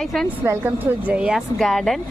Hi friends welcome to Jaya's garden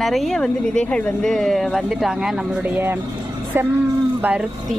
நிறைய வந்து விதைகள் வந்து வந்துட்டாங்க. நம்மளுடைய செம்பருத்தி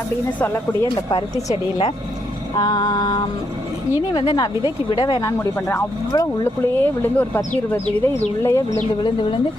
அப்படின்னு சொல்லக்கூடிய இந்த பருத்தி செடியில். இனி வந்து நான் விதைக்கு விட வேணாம்னு முடிவு பண்ணுறேன் அவ்வளோ உள்ளுக்குள்ளேயே விழுந்து ஒரு பத்து இருபது விதை இது உள்ளேயே விழுந்து விழுந்து விழுந்து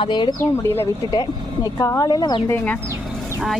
அதை எடுக்கவும் முடியல விட்டுட்டேன். இன்னைக்கு காலையில் வந்தேங்க.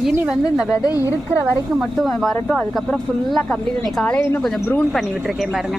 இனி வந்து இந்த விதை இருக்கிற வரைக்கும் மட்டும் வரட்டும். அதுக்கப்புறம் ஃபுல்லாக கம்ப்ளீட் இன்னைக்கு காலையிலேருந்து கொஞ்சம் ப்ரூன் பண்ணி விட்டுருக்கேன் பாருங்க.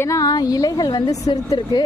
ஏன்னா இலைகள் வந்து சிறுத்துருக்கு.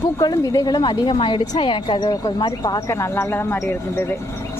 பூக்களும் விதைகளும் அதிகமாகிடுச்சா எனக்கு அது கொஞ்சம் மாதிரி பார்க்க நல்லா நல்ல மாதிரி இருந்தது.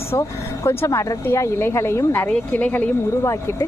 ஸோ கொஞ்சம் அடர்த்தியாக இலைகளையும் நிறைய கிளைகளையும் உருவாக்கிட்டு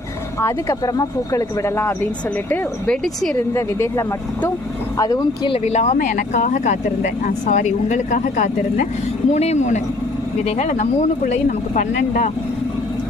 அதுக்கப்புறமா பூக்களுக்கு விடலாம் அப்படின்னு சொல்லிட்டு வெடிச்சு இருந்த விதைகளை மட்டும் அதுவும் கீழே விழாமல் எனக்காக காத்திருந்தேன். சாரி உங்களுக்காக காத்திருந்தேன். மூணே மூணு. விதைகள். அந்த மூணுக்குள்ளேயும் நமக்கு பன்னெண்டா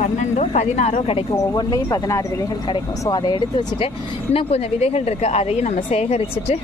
பன்னெண்டோ பதினாறோ கிடைக்கும். ஒவ்வொன்றிலையும் பதினாறு விதைகள் கிடைக்கும். ஸோ அதை எடுத்து வச்சுட்டு இன்னும் கொஞ்சம் விதைகள் இருக்குது அதையும் நம்ம சேகரிச்சுட்டு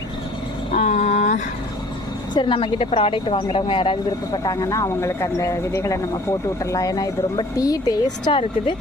சரி நம்மக்கிட்ட ப்ராடக்ட் வாங்குறவங்க யாராவது விருப்பப்பட்டாங்கன்னா அவங்களுக்கு அந்த விதைகளை நம்ம போட்டு விட்டுறலாம். ஏன்னா இது ரொம்ப டீ டேஸ்ட்டாக இருக்குது.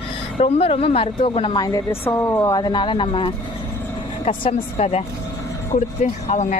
ரொம்ப ரொம்ப மருத்துவ குணம் வாய்ந்தது. ஸோ அதனால் நம்ம கஸ்டமர்ஸ்க்கு அதை கொடுத்து அவங்க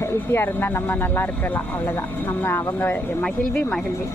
ஹெல்த்தியாக இருந்தால் நம்ம நல்லா இருக்கலாம். அவ்வளோதான் நம்ம அவங்க மகிழ்வி மகிழ்வி.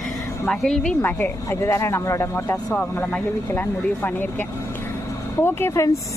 மகிழ்வி மகிழ் இதுதானே நம்மளோட மோட்டா. ஸோ அவங்கள மகிழ்விக்கலான்னு முடிவு பண்ணியிருக்கேன். ஓகே ஃப்ரெண்ட்ஸ்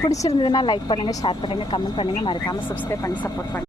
பிடிச்சிருந்ததுன்னா லைக் பண்ணுங்கள் ஷேர் பண்ணுங்கள் கமெண்ட் பண்ணுங்கள் மறக்காமல் சப்ஸ்கிரைப் பண்ணி சப்போர்ட் பண்ணுங்கள்